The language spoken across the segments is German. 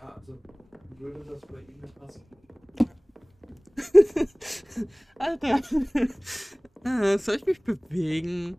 Ja, also würde das bei ihm nicht passen. Alter. Äh, soll ich mich bewegen?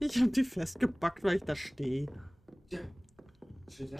Ich hab die festgebackt, weil ich da stehe. Tja, steht.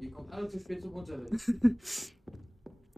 Ihr kommt alle zu spät zum Unterricht.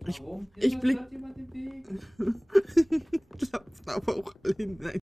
Warum? ich ich blick- jemand im Weg. Klappt aber auch alle hinein.